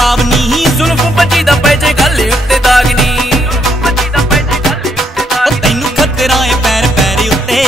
ਸ਼ਰਾਬ ਨਹੀਂ। ਜ਼ੁਲਫ ਬੱਜੀ ਦਾ ਪੈ ਜੇ ਗੱਲ ਉੱਤੇ ਦਾਗ ਨੀ। ਉਹ ਤੈਨੂੰ ਖਤਰਾ ਏ ਪੈਰ ਪੈਰ ਉੱਤੇ।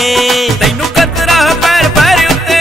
ਤੈਨੂੰ ਕਤਰਾ ਹੈ ਪੈਰ ਪੈਰ ਉੱਤੇ।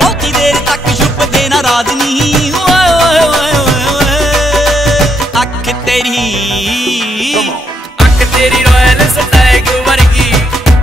ਬਹੁਤੀ ਦੇਰ ਤੱਕ ਛੁਪਦੇ ਨਾ ਰਾਜ ਨਹੀਂ ਓਏ ਓਏ ਓਏ ਓਏ। ਓਏ ਅੱਖ ਤੇਰੀ। ਅੱਖ ਤੇਰੀ ਰਾਇਲ ਸਟੈਗ ਵਰਗੀ।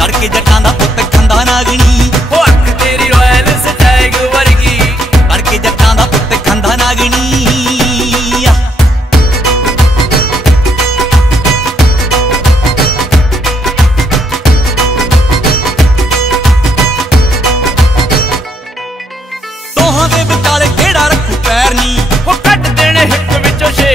ਤੜਕੇ ਜੱਟਾਂ ਦਾ ਪੁੱਤ ਖੰਦਾ ਨਾਗਣੀ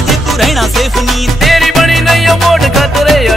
ਜੇ ਤੂੰ ਰਹਿਣਾ ਸੇਫ ਨਹੀਂ ਤੇਰੇ ਮੋੜ ਖਤਰੇ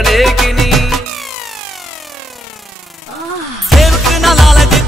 ਸੇਵਕ ਨਾ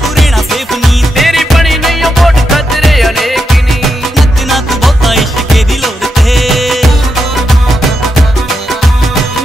ਤੂੰ ਰਹਿਣਾ ਸੇਫ ਨਹੀਂ ਤੇਰੀ ਬਣੀ ਨਹੀਂ ਉਹ ਮੋੜ ਖਤਰੇ ਅਲੇਕਿਨੀ ਨੱਚਣਾ ਤੂੰ ਬਹੁਤਾ ਇਸ਼ਕੇ ਦੀ ਲੋੜ ਤੇ।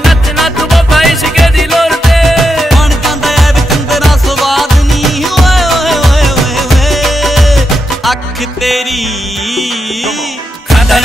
ਨੱਚਣਾ ਤੂੰ ਬਾਬਾ ਇਸ਼ਕੇ ਦੀ ਲੋਰ ਤੇ। ਬਣ ਜਾਂਦਾ ਐ ਵਿਚੰਦਰਾ ਸਵਾਦ ਨਹੀਂ ਓਏ ਓਏ ਓਏ ਓਏ ਓਏ। ਅੱਖ ਤੇਰੀ ਖਾਂਦਾ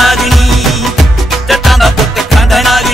ਜੱਟਾਂ ਦਾ ਪੁੱਤ ਖਾਂਦਾ ਨਾਗਣੀ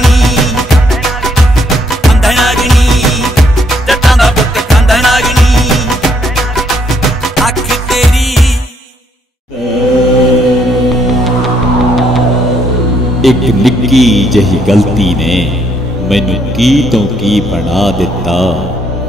ਇੱਕ ਨਿੱਕੀ ਜਿਹੀ ਗਲਤੀ ਨੇ ਮੈਨੂੰ ਕੀ ਤੋਂ ਕੀ ਬਣਾ ਦਿੱਤਾ?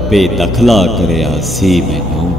ਬੇਦਖਲਾ ਕਰਿਆ ਸੀ ਮੈਨੂੰ।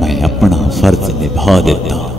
ਮੈਂ ਆਪਣਾ ਫਰਜ਼ ਨਿਭਾ ਦਿੱਤਾ।